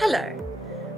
Hello,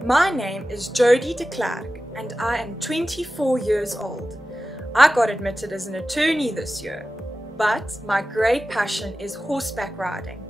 my name is Jodie de Klerk and I am 24 years old. I got admitted as an attorney this year, but my great passion is horseback riding.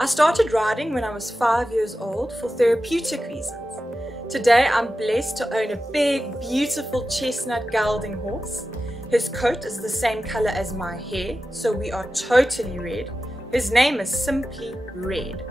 I started riding when I was five years old for therapeutic reasons. Today I'm blessed to own a big, beautiful chestnut gelding horse. His coat is the same color as my hair, so we are totally red. His name is simply Red.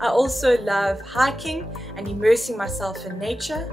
I also love hiking and immersing myself in nature.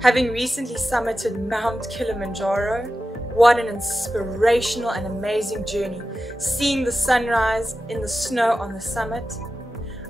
Having recently summited Mount Kilimanjaro, what an inspirational and amazing journey. Seeing the sunrise in the snow on the summit.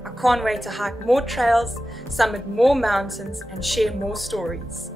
I can't wait to hike more trails, summit more mountains, and share more stories.